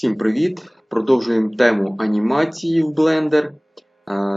Всім привіт! Продовжуємо тему анімації в Blender. Е,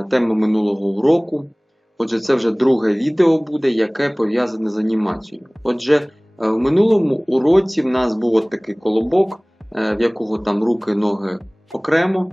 Тема минулого уроку. Отже, це вже друге відео буде, яке пов'язане з анімацією. Отже, е, в минулому уроці в нас був от такий колобок, е, в якого там руки, ноги окремо.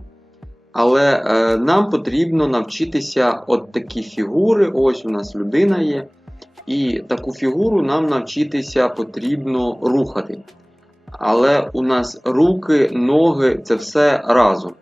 Але нам потрібно навчитися от такі фігури. Ось у нас людина є. І таку фігуру нам навчитися потрібно рухати. Але у нас руки, ноги це все разом.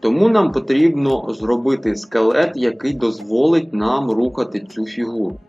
Тому нам потрібно зробити скелет, який дозволить нам рухати цю фігуру.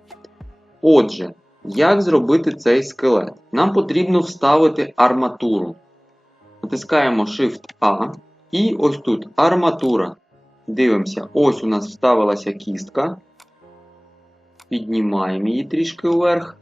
Отже, як зробити цей скелет? Нам потрібно вставити арматуру. Натискаємо Shift-A. І ось тут арматура. Дивимося, ось у нас вставилася кістка. Піднімаємо її трішки вверх.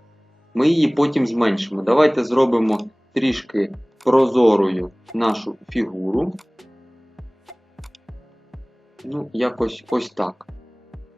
Ми її потім зменшимо. Давайте зробимо трішки прозорою нашу фігуру. Ну, якось ось так.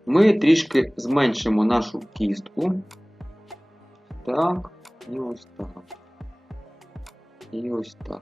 Ми трішки зменшимо нашу кістку. Так, і ось так. І ось так.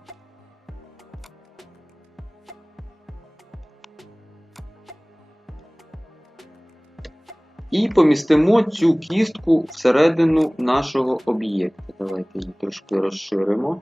І помістимо цю кістку всередину нашого об'єкта. Давайте її трошки розширимо.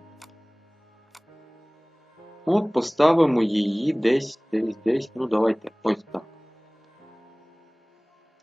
От, поставимо її десь, десь, десь. Ну, давайте ось так.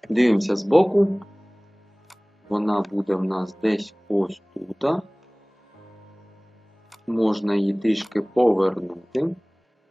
Дивимося збоку. Вона буде в нас десь ось тут. Можна її трішки повернути.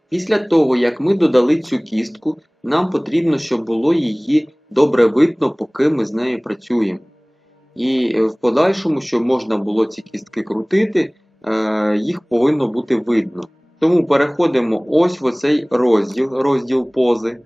Після того, як ми додали цю кістку, нам потрібно, щоб було її добре видно, поки ми з нею працюємо. І в подальшому, щоб можна було ці кістки крутити, їх повинно бути видно. Тому переходимо ось в оцей розділ, розділ пози.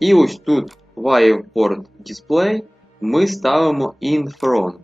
І ось тут Wireport Display ми ставимо in front.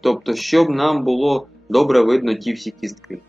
Тобто, щоб нам було добре видно ті всі кістки.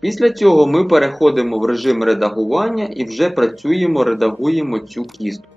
Після цього ми переходимо в режим редагування і вже працюємо, редагуємо цю кістку.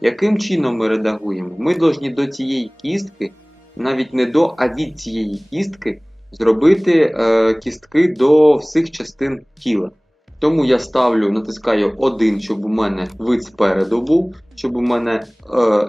Яким чином ми редагуємо? Ми повинні до цієї кістки, навіть не до, а від цієї кістки, зробити е, кістки до всіх частин тіла. Тому я ставлю, натискаю 1, щоб у мене вид спереду був, щоб у мене е,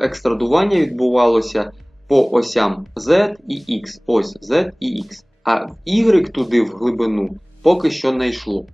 екстрадування відбувалося по осям Z і X. Ось Z і X. А Y туди в глибину поки що не йшло.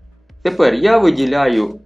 Тепер я виділяю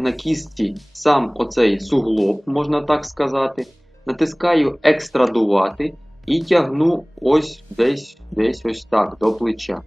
на кісті сам оцей суглоб, можна так сказати. Натискаю екстрадувати і тягну ось десь десь ось так до плеча.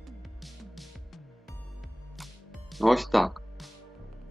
Ось так.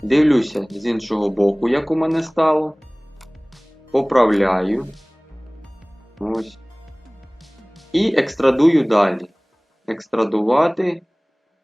Дивлюся з іншого боку, як у мене стало. Поправляю. Ось. І екстрадую далі. Екстрадувати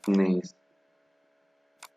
вниз.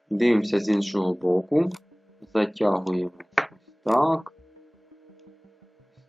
Дивимося з іншого боку. Затягуємо ось так.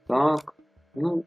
Так. Ну,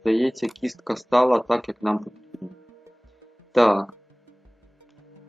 здається, кістка стала так, як нам потрібно. Так.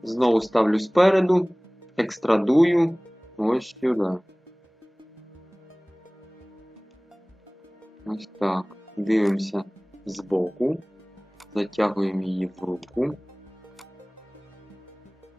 Знову ставлю спереду, екстрадую ось сюди. Ось так. Дивимося збоку. Затягуємо її в руку.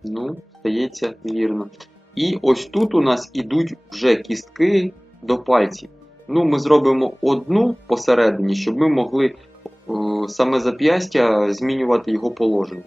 Ну, здається, вірно. І ось тут у нас ідуть вже кістки до пальців. Ну, ми зробимо одну посередині, щоб ми могли о, саме зап'ястя змінювати його положення.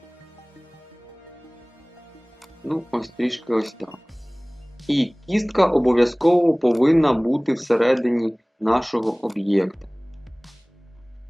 Ну, ось трішки ось так. І кістка обов'язково повинна бути всередині нашого об'єкта.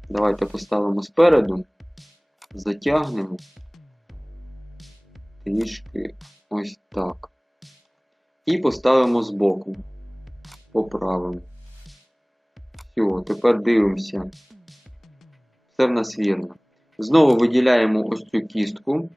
Давайте поставимо спереду, затягнемо трішки ось так. І поставимо збоку. Поправимо. Все, тепер дивимося. Все в нас вірно. Знову виділяємо ось цю кістку.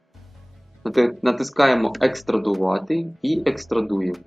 Натискаємо екстрадувати і екстрадуємо.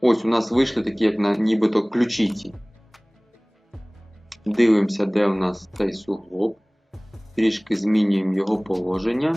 Ось у нас вийшли такі, як на нібито ключиці. Дивимося, де у нас цей суглоб. Трішки змінюємо його положення.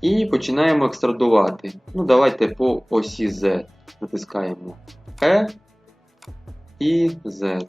І починаємо екстрадувати. Ну, Давайте по осі Z. Натискаємо E і Z.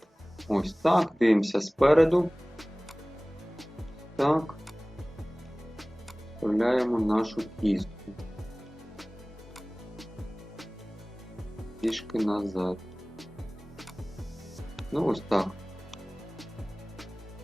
Ось так. Дивимося спереду. Так. Вставляємо нашу кістку. Трішки назад. Ну, ось так.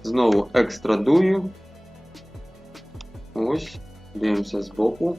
Знову екстрадую. Ось дивимося збоку.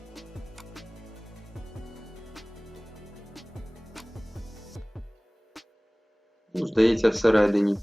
Ну, здається, всередині.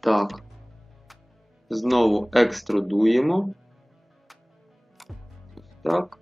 Так. Знову екструдуємо. Так.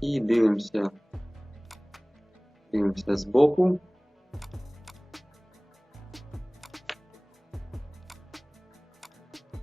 І дивимося. Дивимося збоку.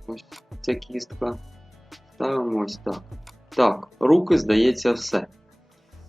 Ось ця кістка. Ставимо ось так. Так, руки, здається, все.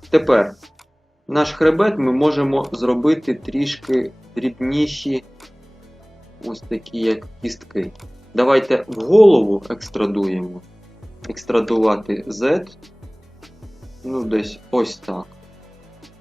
Тепер наш хребет ми можемо зробити трішки дрібніші, ось такі, як кістки. Давайте в голову екстрадуємо. Екстрадувати Z. Ну, десь ось так.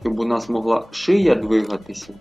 Щоб у нас могла шия двигатися.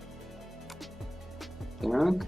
Так.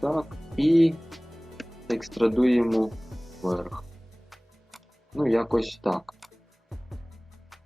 Так. І екстрадуємо вверх. Ну, якось так.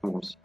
Ось.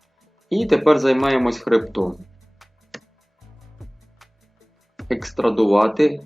І тепер займаємось хребтом. Екстрадувати.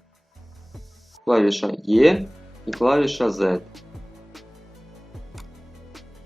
Клавіша Є і клавіша Z.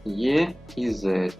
Є і Z.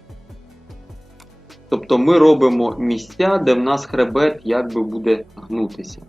Тобто ми робимо місця, де в нас хребет якби буде гнутися.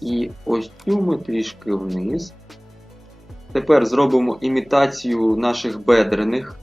І ось цю ми трішки вниз. Тепер зробимо імітацію наших бедрених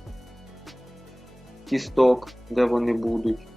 кісток, де вони будуть.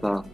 Так.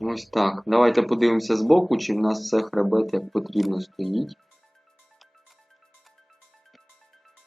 Ось так. Давайте подивимося збоку, чи в нас все хребет як потрібно стоїть.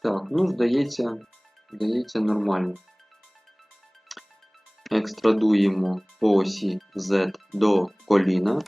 Так, ну, здається, здається, нормально. Екстрадуємо по осі Z до коліна.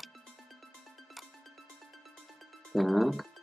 Так.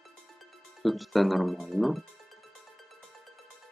Тут все нормально.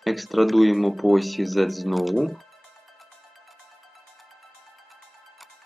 Екстрадуємо по осі Z знову.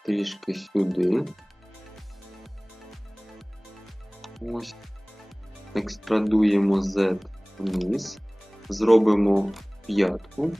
Трішки сюди. Ось. Екстрадуємо Z вниз. Зробимо п'ятку.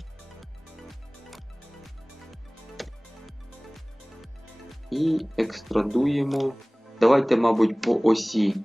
І екстрадуємо. Давайте, мабуть, по осі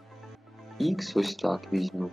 X ось так візьмемо.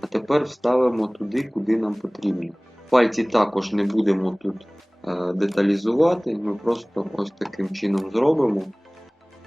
А тепер вставимо туди, куди нам потрібно. Пальці також не будемо тут е, деталізувати, ми просто ось таким чином зробимо.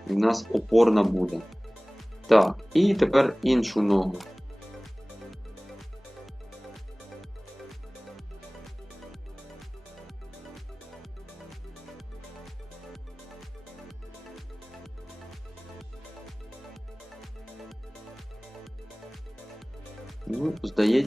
І в нас опорна буде. Так, і тепер іншу ногу.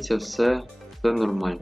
Здається, все, все нормально.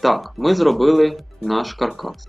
Так, ми зробили наш каркас.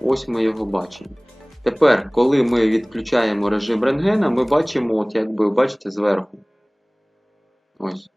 Ось ми його бачимо. Тепер, коли ми відключаємо режим рентгена, ми бачимо, от якби бачите, зверху. Ось.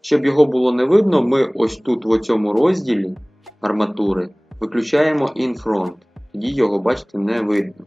Щоб його було не видно, ми ось тут, в цьому розділі арматури, виключаємо front. Тоді його, бачите, не видно.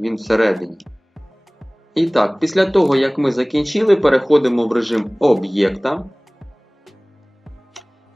Він всередині. І так, після того, як ми закінчили, переходимо в режим об'єкта.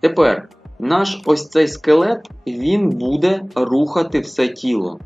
Тепер наш ось цей скелет він буде рухати все тіло.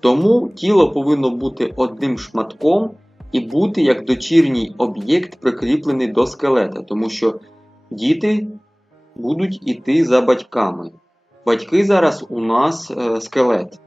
Тому тіло повинно бути одним шматком і бути як дочірній об'єкт прикріплений до скелета, тому що діти будуть іти за батьками. Батьки зараз у нас е, скелет.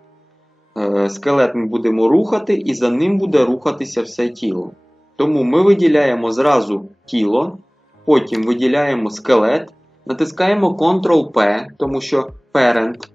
Е, скелет ми будемо рухати, і за ним буде рухатися все тіло. Тому ми виділяємо зразу тіло, потім виділяємо скелет, натискаємо Ctrl-P, тому що Parent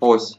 ось.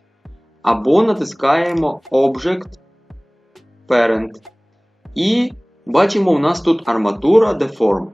Або натискаємо Object Parent. І бачимо, у нас тут арматура Deform.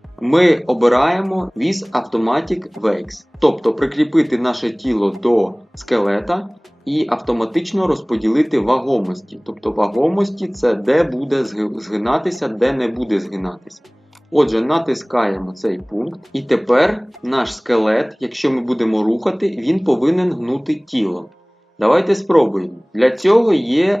Ми обираємо With Automatic Wakes. Тобто прикріпити наше тіло до скелета і автоматично розподілити вагомості. Тобто вагомості це де буде згинатися, де не буде згинатися. Отже, натискаємо цей пункт. І тепер наш скелет, якщо ми будемо рухати, він повинен гнути тіло. Давайте спробуємо. Для цього є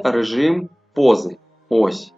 режим пози. Ось.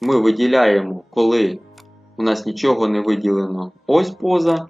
Ми виділяємо, коли у нас нічого не виділено. Ось поза.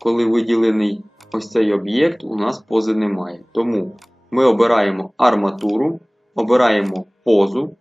Коли виділений ось цей об'єкт, у нас пози немає. Тому ми обираємо арматуру, обираємо позу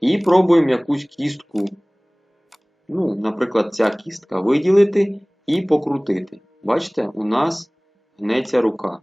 і пробуємо якусь кістку. Ну, наприклад, ця кістка виділити і покрутити. Бачите, у нас гнеться рука.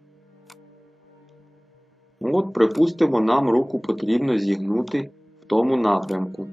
От, припустимо, нам руку потрібно зігнути в тому напрямку.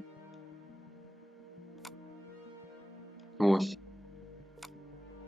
Ось.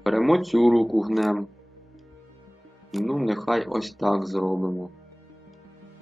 Беремо цю руку гнем. Ну, нехай ось так зробимо.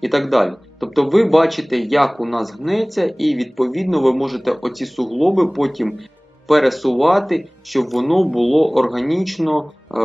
І так далі. Тобто ви бачите, як у нас гнеться, і відповідно ви можете оці суглоби потім пересувати, щоб воно було органічно, е,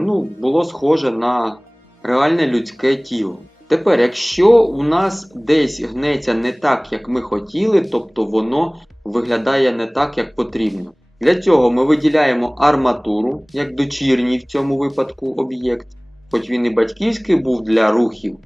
ну, було схоже на реальне людське тіло. Тепер, якщо у нас десь гнеться не так, як ми хотіли, тобто воно виглядає не так, як потрібно. Для цього ми виділяємо арматуру, як дочірній в цьому випадку об'єкт. Хоч він і батьківський був для рухів,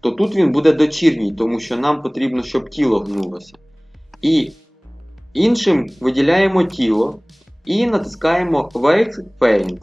то тут він буде дочірній, тому що нам потрібно, щоб тіло гнулося. І іншим виділяємо тіло і натискаємо Wake Paint.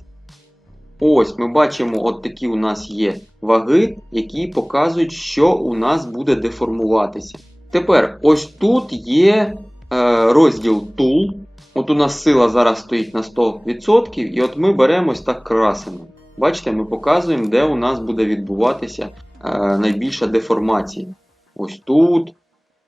Ось ми бачимо, от такі у нас є ваги, які показують, що у нас буде деформуватися. Тепер ось тут є е, розділ Tool. От у нас сила зараз стоїть на 100%, і от ми беремо ось так красимо. Бачите, ми показуємо, де у нас буде відбуватися е, найбільша деформація. Ось тут.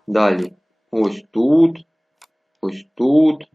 Далі. Ось тут. Ось тут.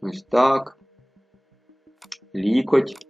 Ось так. Лікоть.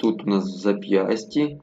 Тут у нас в зап'ясті.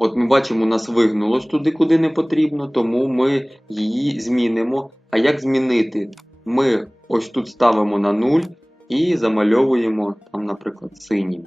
От ми бачимо, нас вигнулось туди, куди не потрібно, тому ми її змінимо. А як змінити? Ми ось тут ставимо на 0 і замальовуємо, там, наприклад, синім.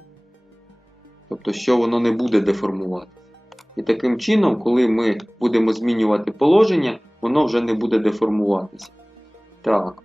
Тобто, що воно не буде деформувати. І таким чином, коли ми будемо змінювати положення, воно вже не буде деформуватися. Так.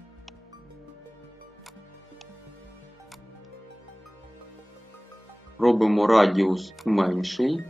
Робимо радіус менший.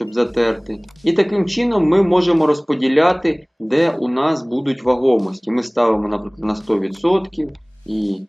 Щоб затерти. І таким чином ми можемо розподіляти, де у нас будуть вагомості. Ми ставимо, наприклад, на 100% і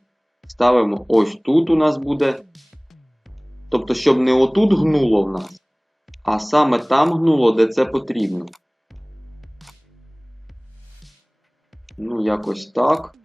ставимо ось тут у нас буде. Тобто, щоб не отут гнуло в нас, а саме там гнуло, де це потрібно. Ну, якось так.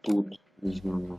Тут візьмемо.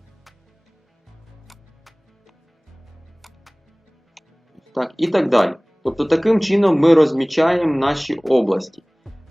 Так, і так далі. Тобто, таким чином ми розмічаємо наші області.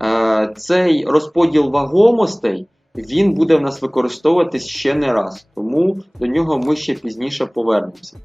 Е, цей розподіл вагомостей він буде в нас використовуватись ще не раз, тому до нього ми ще пізніше повернемося.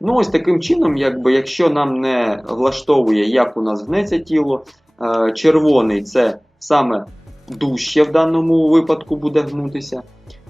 Ну, ось таким чином, якби, якщо нам не влаштовує, як у нас гнеться тіло, е, червоний це саме дужче в даному випадку буде гнутися,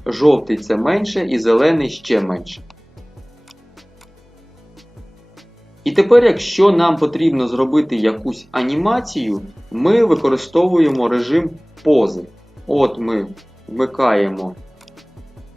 жовтий це менше і зелений ще менше. І тепер, якщо нам потрібно зробити якусь анімацію, ми використовуємо режим пози. От ми вмикаємо,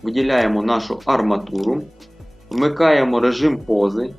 виділяємо нашу арматуру, вмикаємо режим пози.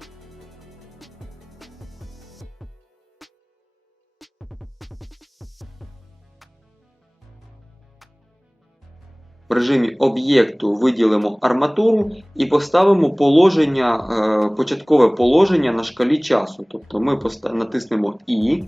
В режимі об'єкту виділимо арматуру і поставимо положення, е, початкове положення на шкалі часу. Тобто ми натиснемо І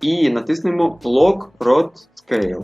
і натиснемо Lock Rod Scale.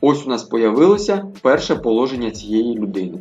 Ось у нас з'явилося перше положення цієї людини.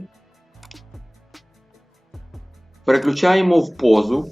Переключаємо в позу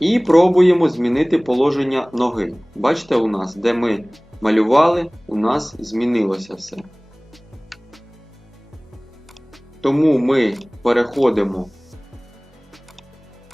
і пробуємо змінити положення ноги. Бачите, у нас, де ми малювали, у нас змінилося все. Тому ми переходимо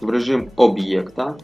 в режим об'єкта,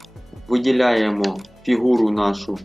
виділяємо фігуру нашу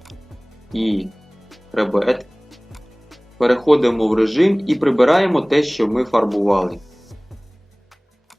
і хребет, переходимо в режим і прибираємо те, що ми фарбували.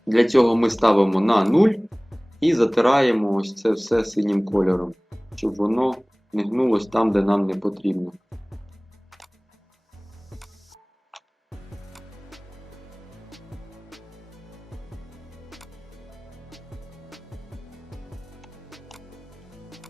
Для цього ми ставимо на 0 і затираємо ось це все синім кольором, щоб воно не гнулось там, де нам не потрібно.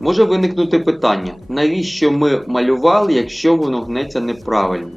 Може виникнути питання, навіщо ми малювали, якщо воно гнеться неправильно?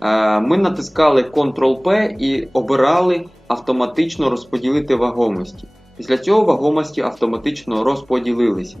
Е, Ми натискали Ctrl-P і обирали автоматично розподілити вагомості. Після цього вагомості автоматично розподілилися.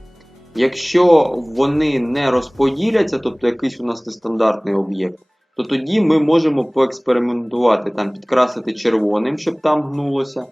Якщо вони не розподіляться, тобто якийсь у нас нестандартний об'єкт, то тоді ми можемо поекспериментувати, там, підкрасити червоним, щоб там гнулося,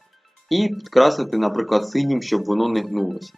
і підкрасити, наприклад, синім, щоб воно не гнулося.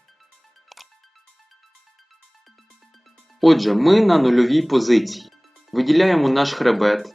Отже, ми на нульовій позиції. Виділяємо наш хребет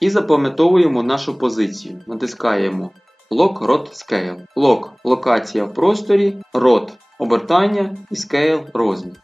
і запам'ятовуємо нашу позицію. Натискаємо Lock Rot Scale. Lock локація в просторі, Rot обертання і Scale розмір.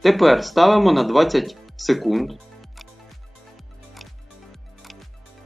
Тепер ставимо на 20 секунд.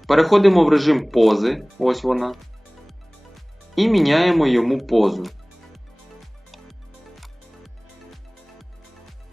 Переходимо в режим пози, ось вона. І міняємо йому позу.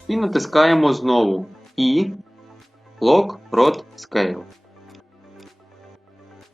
І натискаємо знову І Lock Rot Scale.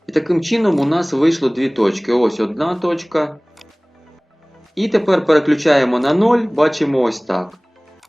І таким чином у нас вийшло дві точки. Ось одна точка. І тепер переключаємо на 0, бачимо ось так.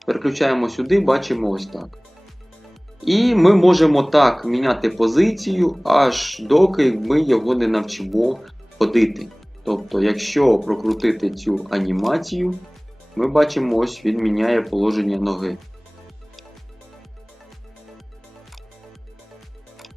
Переключаємо сюди, бачимо ось так. І ми можемо так міняти позицію, аж доки ми його не навчимо ходити. Тобто, якщо прокрутити цю анімацію, ми бачимо, ось він міняє положення ноги.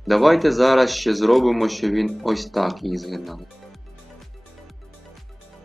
Давайте зараз ще зробимо, що він ось так її згинав.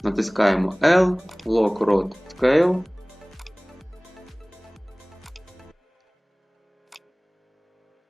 Натискаємо L, Lock Rod Scale.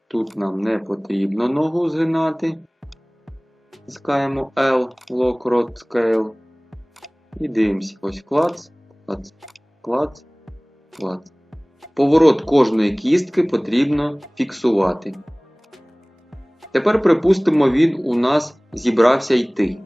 Тут нам не потрібно ногу згинати. Натискаємо L, Lock Rod Scale. І дивимося. Ось клац, клац, клац, клац. Поворот кожної кістки потрібно фіксувати. Тепер, припустимо, він у нас зібрався йти.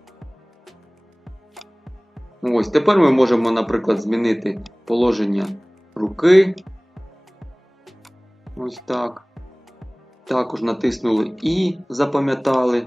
Ось, тепер ми можемо, наприклад, змінити положення руки. Ось так. Також натиснули І, запам'ятали.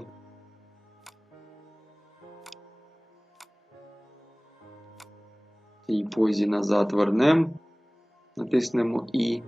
Цій позі назад вернемо. Натиснемо І.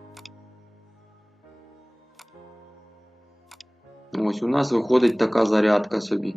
Ось у нас виходить така зарядка собі.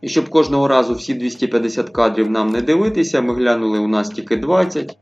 І щоб кожного разу всі 250 кадрів нам не дивитися, ми глянули у нас тільки 20.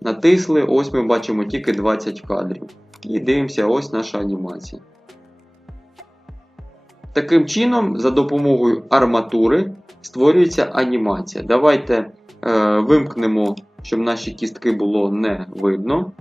Натисли, ось ми бачимо тільки 20 кадрів. І дивимося, ось наша анімація. Таким чином, за допомогою арматури створюється анімація. Давайте е, вимкнемо, щоб наші кістки було не видно.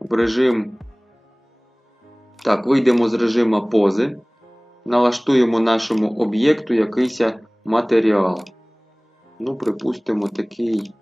В режим. Так, вийдемо з режиму пози. Налаштуємо нашому об'єкту якийсь матеріал. Ну, припустимо, такий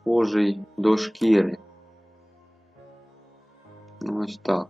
схожий до шкіри. Ось так.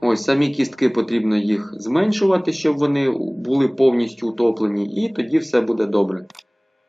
Ось самі кістки потрібно їх зменшувати, щоб вони були повністю утоплені, і тоді все буде добре.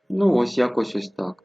Ну, ось якось ось так.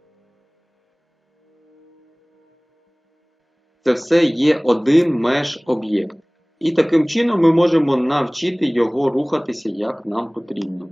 Це все є один меж об'єкт. І таким чином ми можемо навчити його рухатися як нам потрібно.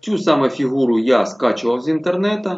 Цю саме фігуру я скачував з інтернету.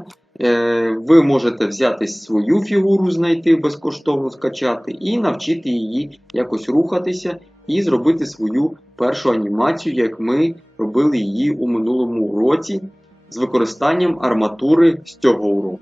Ви можете взяти свою фігуру, знайти, безкоштовно скачати, і навчити її якось рухатися і зробити свою першу анімацію, як ми робили її у минулому році з використанням арматури з цього уроку.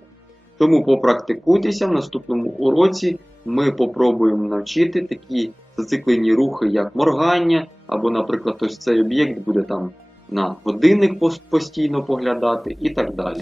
Тому попрактикуйтеся в наступному уроці. Ми попробуємо навчити такі зациклені рухи, як моргання, або, наприклад, ось цей об'єкт буде там на годинник постійно поглядати і так далі.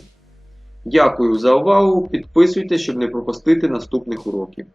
Дякую за увагу. Підписуйтесь, щоб не пропустити наступних уроків.